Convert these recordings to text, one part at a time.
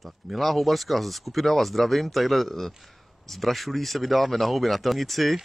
Tak, milá houbarská skupina, vás zdravím. Tadyhle eh, z Brašulí se vydáváme na houby na telnici.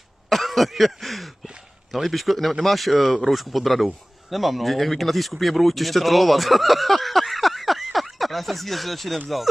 no, Piško, ne, nemáš uh, roušku pod bradou? Nemám, no. Nějak na té skupině budou těžce trolovat. Já jsem si je radši nevzal.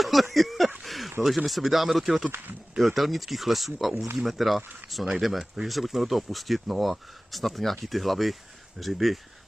no, takže my se vydáme do těchto eh, telnických lesů a uvidíme teda, co najdeme. Takže se pojďme do toho pustit, no a snad nějaký ty hlavy, hřiby, eh,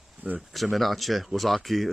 křemenáče, kozáky,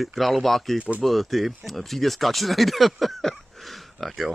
eh, králováky, ty eh, přívěskáče najdeme. tak jo.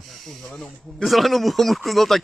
Zelenou muchomurku, no tak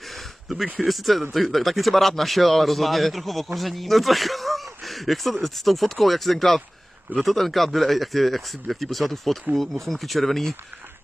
to bych sice tak, tak, taky třeba rád našel, ale rozhodně... Trochu okoření. No tak, jak to, s tou fotkou, jak si tenkrát, kdo to tenkrát byl, jak, tě, jak, si, jak ti posílal tu fotku, muchomky červený,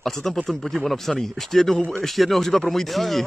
a co tam potom pod tím bylo napsaný? Ještě, jednou, ještě jednoho hřiba pro moji tchýni.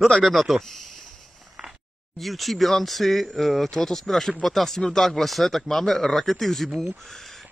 no tak jdem na to. Dílčí bilanci eh, toho, co jsme našli po 15 minutách v lese, tak máme rakety hřibů.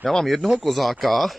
Já mám jednoho kozáka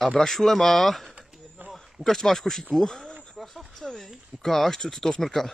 a Brašule má... Ukaž, co máš v košíku. Ukáž, co, co toho smrka.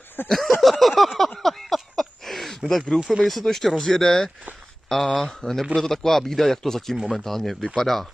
no tak doufáme, že se to ještě rozjede a nebude to taková bída, jak to zatím momentálně vypadá.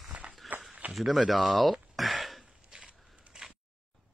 Takže jdeme dál.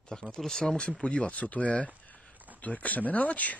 Tak na to docela musím podívat, co to je. To je křemenáč?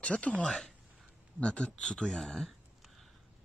Co je tohle? Ne, to, co to je?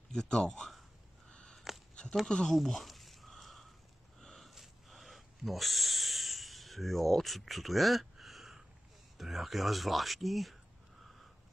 Je to? Co je to, to za houbu? No, jo, co, co to je? To je nějaké ale zvláštní.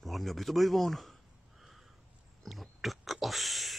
No ale měl by to být on. No tak as...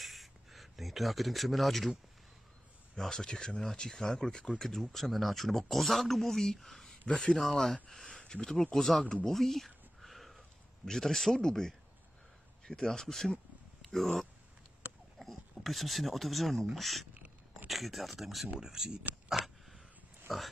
Není to nějaký ten křemenáč dub. Já se v těch křemenáčích nevím, kolik, kolik je druhů křemenáčů. Nebo kozák dubový ve finále. Že by to byl kozák dubový? Protože tady jsou duby. Počkejte, já zkusím... Jo. Opět jsem si neotevřel nůž. Počkejte, já to tady musím otevřít. A, a,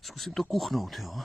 zkusím to kuchnout, jo.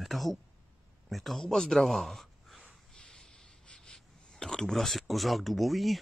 Je ta, hou... je ta houba zdravá. Tak to bude asi kozák dubový?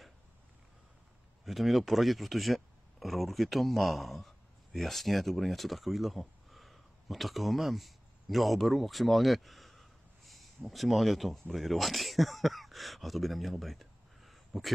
Můžete mi to poradit, protože rourky to má. Jasně, to bude něco takového. No tak ho mám. Já ho beru maximálně, maximálně to bude jedovatý. Ale to by nemělo být. OK,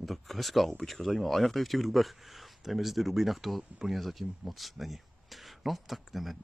no tak hezká houbička, zajímavá. A jinak tady v těch dubech, tady mezi ty duby, jinak to úplně zatím moc není. No, tak jdeme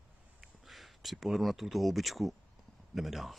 při pohledu na tuto houbičku, jdeme dál.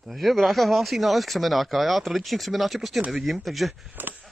Takže brácha hlásí nález křemenáka. Já tradičně křemenáče prostě nevidím, takže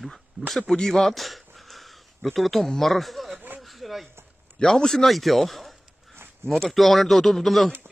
jdu, jdu se podívat do tohoto mar... Já ho musím najít, jo? No tak to, já ho ne, to, to, to, to, to, to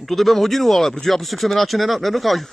budeme hodinu, ale, protože já prostě křemenáče nena- nedokážu.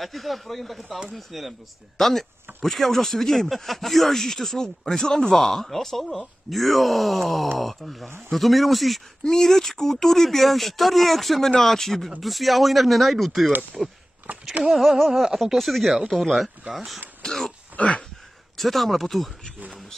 Já ti teda projím takhle tamhle směrem prostě. Tam, je- počkej, já už asi vidím. Ježíš, to jsou, a nejsou tam dva? No, jsou no. Jo. No to mi jenom musíš, Mírečku, tudy běž, tady je křemenáč, prostě já ho jinak nenajdu, ty. Počkej, hele, hele, hele, a tam to asi viděl, tohle. Ukáž? Co je tamhle po tu?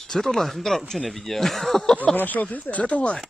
Co je tohle? Jsem teda určitě neviděl. To ho našel ty, Co je tohle?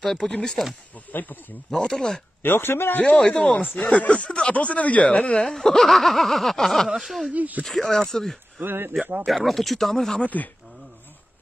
To je pod tím listem. Tady pod tím. No, tohle. Jo, křemenáč. Jo, je to on. A to jsi neviděl. Ne, ne, ne. Já jsem ho našel, vidíš. Počkej, ale já jsem... To je, Já, já jdu natočit tamhle, tamhle ty.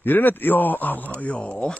Jeden je, jo, a, jo.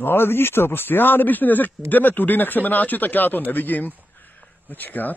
No ale vidíš to, prostě já, kdybys mi neřekl, jdeme tudy na křemenáče, tak já to nevidím. Počkat.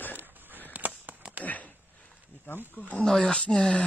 Je tam? No jasně.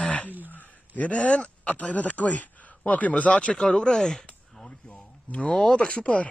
Jeden a tady je takový, no, takový mrzáček, ale dobrý. No, jo. No, tak super.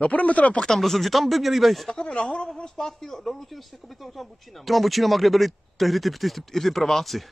No půjdeme teda pak tam dozum, že tam by měli být Takhle nahoru, a potom zpátky dolů tím, jako by to těma bučinama. těma bočinama, kde byli tehdy ty, ty, ty, ty, ty prváci.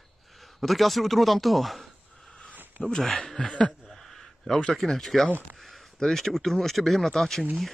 No tak já si utrhnu tam toho. Dobře. já už taky ne, počkej, já ho tady ještě utrhnu ještě během natáčení.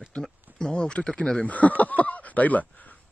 Jak to ne... No, já už tak taky nevím. Tadyhle.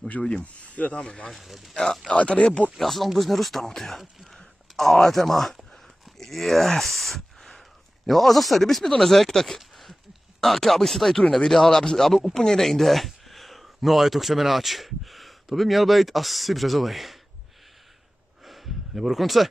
Už vidím. Jo, tam je, máš. Já, ale tady je bod, já se tam vůbec nedostanu, ty. Ale ten má... Yes. Jo, ale zase, kdybys mi to neřekl, tak... Tak já bych se tady tudy nevydal, já bych, já byl úplně někde jinde. No a je to křemenáč. To by měl být asi březový. Nebo dokonce,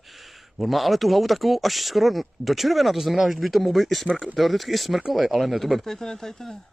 on má ale tu hlavu takovou až skoro do červená, to znamená, že by to mohl být i smrk, teoreticky i smrkový, ale ne, to bude, Tady ten, tady ten.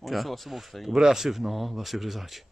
Oni jsou stejný. to bude asi, no, asi vřezáč.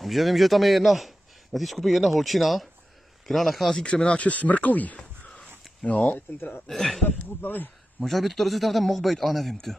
Takže vím, že tam je jedna, na té skupině jedna holčina, která nachází křemenáče smrkový. No, Tady ten teda. Možná by to teoreticky tam mohl být, ale nevím, ty.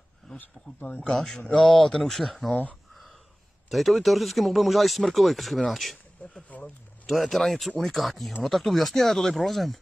Ukáž? Jo, ten už je, no. Tady to by teoreticky mohl být možná i smrkový křemenáč. To je teda něco unikátního. No tak to jasně, já to tady prolezem.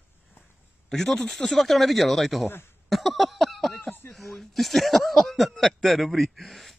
Takže to, to, to, to si fakt teda neviděl, jo, tady toho. Ne, čistě tvůj. Čistě, no, tak to je dobrý.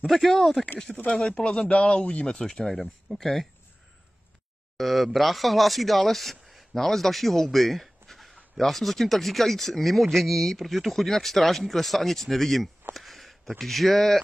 No tak jo, tak ještě to tady, tady polezem dál a uvidíme, co ještě najdeme. OK. E, brácha hlásí dále nález další houby. Já jsem zatím tak říkajíc mimo dění, protože tu chodím jak strážník lesa a nic nevidím. Takže e,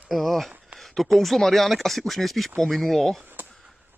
to kouzlo Mariánek asi už nejspíš pominulo.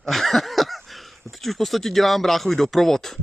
Teď už v podstatě dělám bráchovi doprovod.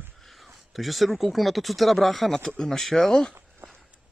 Takže se jdu kouknout na to, co teda brácha našel.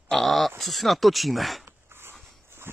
A co si natočíme.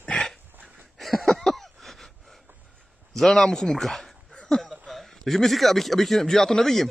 Zelená muchomurka. Takže mi říká, abych, abych, že já to nevidím.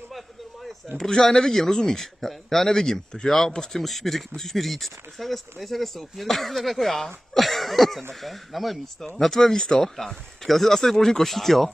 No, protože já je nevidím, rozumíš? Já, já je nevidím, takže já prostě musíš mi, řík, musíš mi říct. Když takhle, když takhle stoupně, když takhle jako já. Takhle na moje místo. Na tvoje místo? Tak. Čekaj, si asi položím košík, jo?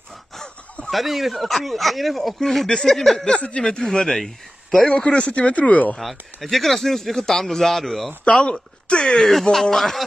Tady někde v okruhu, někde v okruhu 10, me- 10 metrů hledej. Tady v okolo 10 metrů, jo? Tak. Já ti jako nasměru jako tam dozadu, jo? Tam, ty vole!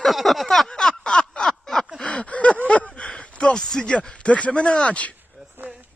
to si dělá, to je křemenáč!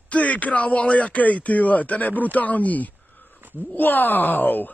Ty krávo, ale jaký, ty vole, ten je brutální. Wow!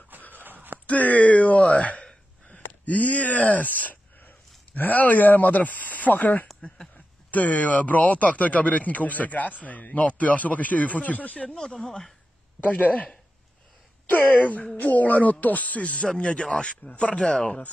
Ty vole! Yes! Hell yeah, motherfucker! Ty bro, tak to je kabinetní kousek. krásný, No, ty, já se pak ještě i vyfotím. ještě jedno tam, hele. Každé? Ty vole, no to si ze mě děláš prdel.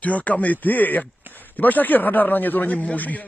Ty jo, kami, ty, jak, ty máš nějaký radar na ně, to není možný.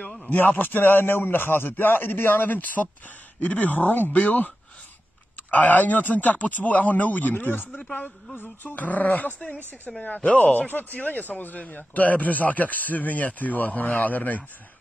No. Já prostě ne, neumím nacházet. Já, i kdyby, já nevím co, i kdyby hrom byl, a já měl centák pod sebou, já ho neuvidím, ty. Minule jsem tady právě byl s Lucou, tak na stejném místě chceme nějaký. Jo. Jsem šel cíleně samozřejmě. Jako. To je březák jak svině, ty vole, ten je nádherný.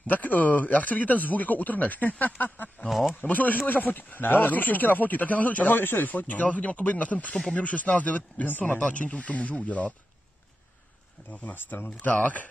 Tak uh, já chci vidět ten zvuk, jako utrhneš. No, nebo si ho ještě nafotit. Ne, zkus to- ještě nafotit. Tak já ho Tak ho ještě vyfoť, no. Já ho vidím jakoby na ten, v tom poměru 16-9, během toho natáčení to, to můžu udělat. Tak na stranu. Tak.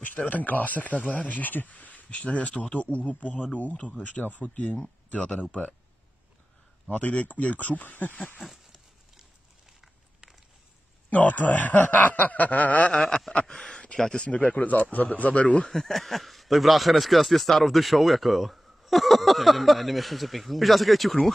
Ještě tady ten klásek takhle, takže ještě, ještě tady je z tohoto úhlu pohledu, to ještě nafotím. Ty ten je úplně... No a teď jde, je křup. No to je... Čekaj, já tě s tím takhle jako za, za, zaberu. tak brácha dneska je star of the show, jako jo. Najdeme, ještě něco pěkný. Takže já se tady čuchnu.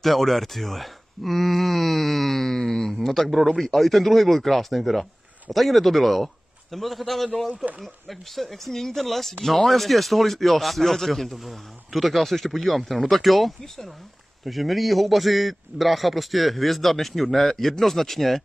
To je odér, ty vole. Mm, no tak bylo dobrý. Ale i ten druhý byl krásný teda. A tady někde to bylo, jo? Ten byl takhle tam dole, u to, no, jak, se, jak se mění ten les, vidíš? No, jasně, z toho, lis- jo, Tak, jo, jo, to bylo, no. To tak já se ještě podívám. Teda. No tak jo, se, no. takže milí houbaři, brácha prostě hvězda dnešního dne, jednoznačně.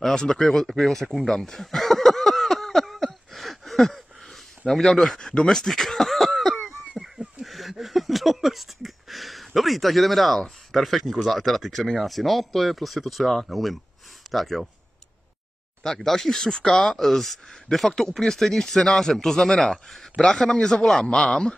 A já jsem takový jeho, takový jeho sekundant. já mu dělám do, domestika. domestika. Dobrý, takže jdeme dál. Perfektní koza, teda ty křemeňáci. No, to je prostě to, co já neumím. Tak jo. Tak, další vsuvka s de facto úplně stejným scénářem. To znamená, brácha na mě zavolá mám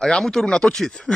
a já mu to jdu natočit.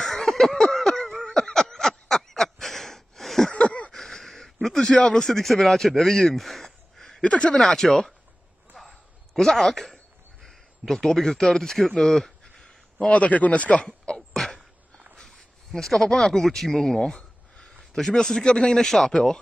Protože já prostě ty křemenáče nevidím. Je to křemenáč, jo? Kozák? No, tak toho bych teoreticky... eh, No, ale tak jako dneska... Dneska fakt mám nějakou vlčí mlhu, no. Takže mi asi říkal, abych na ní nešláp, jo?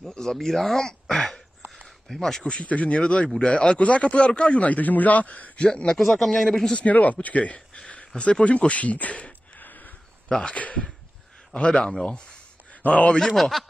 No, zabírám. Tady máš košík, takže někde to tady bude, ale kozáka to já dokážu najít, takže možná, že na kozáka mě ani nebudeš muset směrovat. Počkej. Já si tady položím košík. Tak. A hledám, jo. No jo, vidím ho.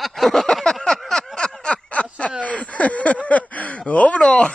Hovno.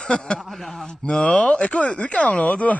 No, jako říkám, no, to...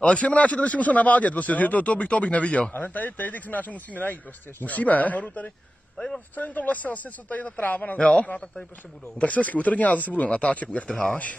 Ale křemenáče to bych si musel navádět, prostě, že to, to, bych, to bych neviděl. Ale tady, tady ty křemenáče musíme najít prostě ještě. Musíme? Nahoru tady, tady v celém tom lese vlastně, co tady ta tráva na Jo. tak tady prostě budou. No tak se hezky utrhni, já zase budu natáčet, jak trháš.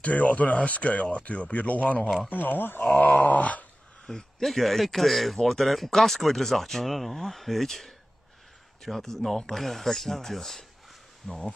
Ty jo, to je hezké, jo, ty jo, je dlouhá noha. No. Teď, Kej, ty vole, ten je ukázkový březáč. No, no, no. Viď? To, no, perfektní, ty jo. No.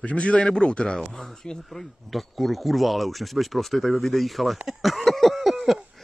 Takže myslím, že tady nebudou teda, jo. no musíme to projít. No. Tak kur, kurva, ale už nechci být prostý tady ve videích, ale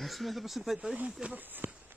Musíme to prostě tady, tady hned jako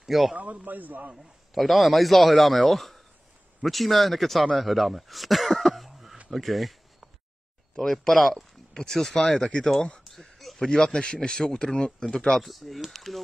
jo. dávat no. Tak dáme majzla, hledáme, jo? Mlčíme, nekecáme, hledáme. OK. Tohle vypadá pocil schválně taky to. Podívat, než, než si ho utrhnu tentokrát.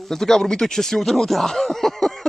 Tentokrát budu mít to čestně utrhnout já.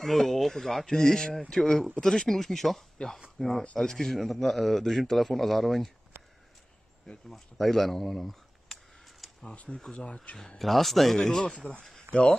No jo, kozáček. Vidíš? Ty, eh, Otevřeš mi nůž, Míšo? Jo. Jo, a vždycky že na, na, eh, držím telefon a zároveň Jo, to máš tak tadyhle, no, no, no. krásný kozáček. Krásný, No, víš? Jo?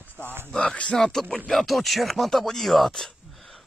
Tak se na to, pojďme na toho Čerchmanta podívat.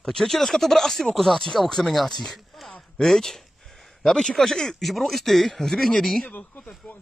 Tak čeče, dneska to bude asi o kozácích a o křemeňácích. Viď? Já bych čekal, že, i, že budou i ty, hřiby hnědý.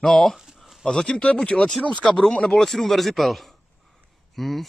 No, a zatím to je buď lecinum z kabrum, nebo lecinum verzipel. Hm.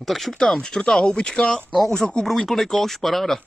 No tak šup tam, čtvrtá houbička, no už mít plný koš, paráda.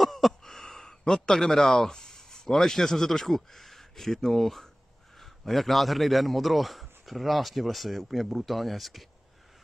no tak jdeme dál. Konečně jsem se trošku chytnul. A jak nádherný den, modro, krásně v lese, je úplně brutálně hezky.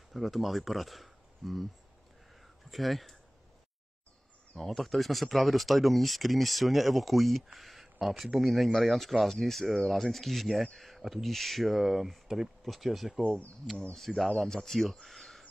Takhle to má vypadat. Hmm. OK. No, tak tady jsme se právě dostali do míst, kterými silně evokují a připomínají Mariánsko eh, lázeňský žně a tudíž eh, tady prostě jako no, si dávám za cíl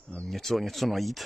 eh, něco, něco najít.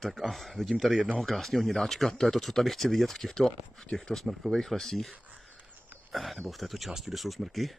Tak a vidím tady jednoho krásného hnědáčka, to je to, co tady chci vidět v těchto, v těchto smrkových lesích, nebo v této části, kde jsou smrky.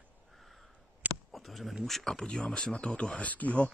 Otevřeme nůž a podíváme se na tohoto hezkého,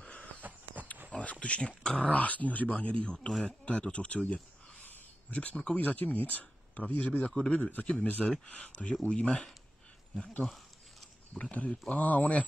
ale skutečně krásného hřiba hnědýho. To je, to je to, co chci vidět. Hřib smrkový zatím nic, pravý hřiby jako kdyby zatím vymizely, takže uvidíme, jak to bude tady vypadat. A on je,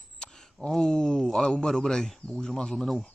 oh, ale on bude dobrý, bohužel má zlomenou,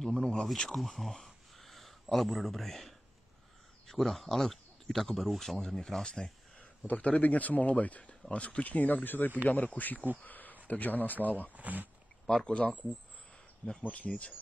zlomenou hlavičku, no, ale bude dobrý. Škoda, ale i tak beru, samozřejmě krásný. No tak tady by něco mohlo být, ale skutečně jinak, když se tady podíváme do košíku, tak žádná sláva. Pár kozáků, jinak moc nic.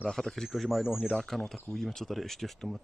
Rácha taky říkal, že má jednoho hnědáka, no tak uvidíme, co tady ještě v tomhle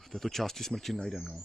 v této části smrti najdeme. No.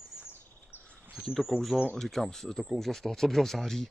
Zatím to kouzlo, říkám, to kouzlo z toho, co bylo v září,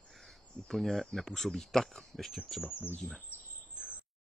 úplně nepůsobí. Tak, ještě třeba uvidíme.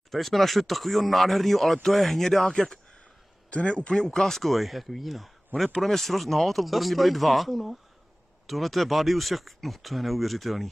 Tady jsme našli takovýho nádherného, ale to je hnědák, jak ten je úplně ukázkový. Jak víno. On je podle mě srost, no, to podle mě byly dva. no. Tohle to je Badius, jak, no to je neuvěřitelný.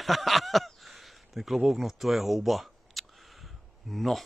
ten klobouk, no to je houba. No,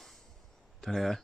ten je.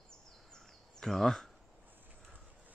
Ká.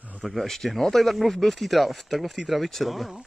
No, takhle ještě, no, tady takhle byl v té trav, takhle v té travičce, no, takhle. No.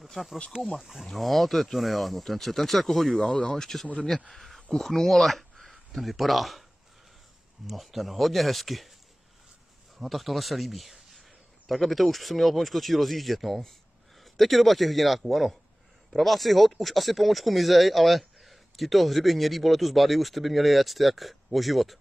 To třeba proskoumat. No, to je to ne, no, ten se, ten se jako hodí, já, já ho ještě samozřejmě kuchnu, ale ten vypadá, no, ten hodně hezky. No, tak tohle se líbí. Takhle by to už se mělo pomočku začít rozjíždět, no. Teď je doba těch hdináků, ano. Praváci hod už asi pomočku mizej, ale tito hřiby hnědý boletu z Badius by měli jet jak o život.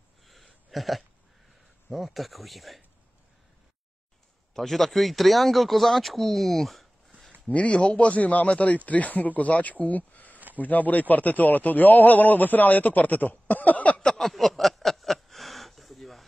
no, tak uvidíme. Takže takový triangl kozáčků. Milí houbaři, máme tady triangl kozáčků. Možná bude i kvarteto, ale to, jo, hele, ono ve finále je to kvarteto. Tamhle.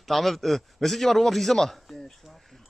Tamhle, eh, mezi těma dvouma břízema.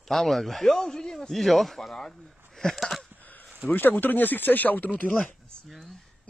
Tamhle, takhle. Jo, už vidím, Vidíš, jo? Parádní. Tak už tak utrhni, jestli chceš, já utrhnu tyhle. Jasně.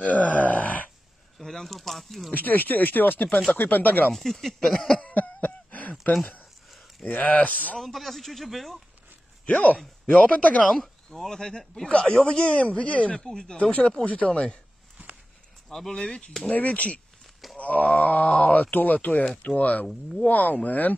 Eh. Hledám toho pátýho. Ještě, ještě, ještě vlastně pen, takový pentagram. Pen, pen, yes. No, on tady asi člověče byl. Jo, jo, pentagram. No, ale tady ten, podívej, Uka, jo, vidím, vidím. To už je nepoužitelný. Ale byl největší. Největší. Ale tohle to je, to je, wow, man.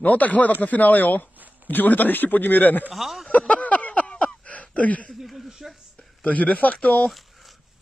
No takhle, tak na finále jo. On je tady ještě pod ním jeden. Aha, takže, to je to šest. Takže de facto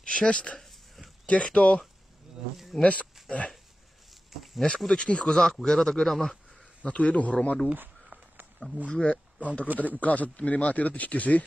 šest těchto nes, neskutečných kozáků. Já takhle dám na, na tu jednu hromadu a můžu je vám takhle tady ukázat minimálně tyhle ty čtyři.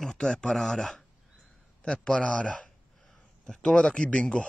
No to je paráda. To je paráda. Tak tohle je takový bingo.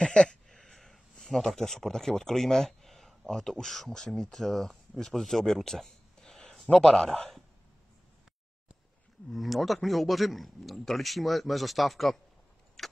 no tak to je super, taky odklíme, ale to už musím mít eh, k dispozici obě ruce. No paráda. No tak milí houbaři, tradiční moje, moje zastávka,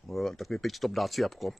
eh, takový pit stop dáci jabko.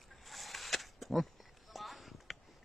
No.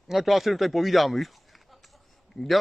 no to já si tady povídám, víš.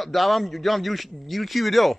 Dávám, dělám díl, dílčí video.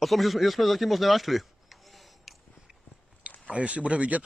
O tom, že jsme, že jsme zatím moc nenašli. A jestli bude vidět,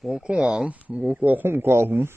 Koliko mám? Koliko ukážu.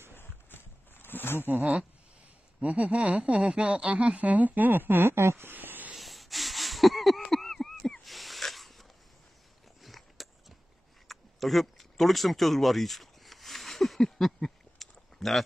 Takže tolik jsem chtěl zhruba říct. ne.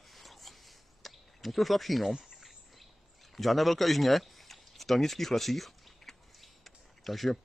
Je to slabší, no. Žádné velké žně v telnických lesích. Takže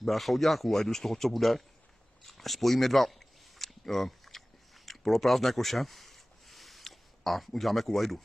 brácha udělá kulajdu z toho, co bude. Spojíme dva uh, poloprázdné koše a uděláme kulajdu.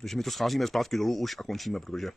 Takže my to scházíme zpátky dolů už a končíme, protože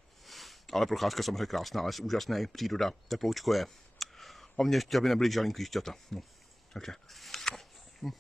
ale procházka samozřejmě krásná, ale úžasný, příroda, teploučko je. Hlavně ještě, aby nebyly žádný klíšťata. No. Takže. Hm,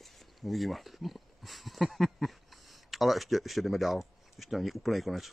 Uvidíme. Ale ještě, ještě jdeme dál. Ještě není úplný konec.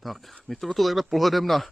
Tak, my to takhle pohledem na,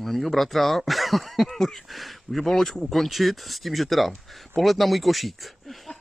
mýho bratra už- můžu pomaločku ukončit s tím, že teda pohled na můj košík.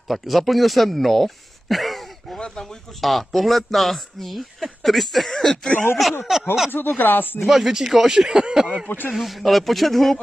Tak, zaplnil jsem dno Pohled na můj košík. a pohled na... Triste, tri, Houby jsou, houby jsou to krásný, ty máš větší koš, ale počet hub, ale počet hub.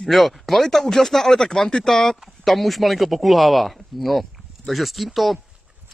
Jo, kvalita úžasná, ale ta kvantita tam už malinko pokulhává. No, takže s tímto,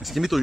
s těmito,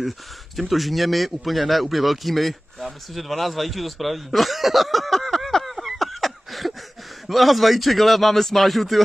s těmito žněmi, úplně ne, úplně velkými, Já myslím, že 12 vajíčů to spraví. 12 vajíček, ale máme smážu, ty.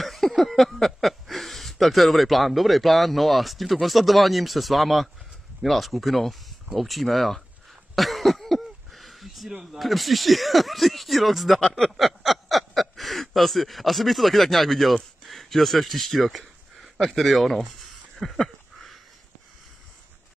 tak to je dobrý plán, dobrý plán, no a s tímto konstatováním se s váma, milá skupino, loučíme a Příští rok zdá. příští, příští rok zdar. asi, asi bych to taky tak nějak viděl, že zase až příští rok. Tak tedy jo, no.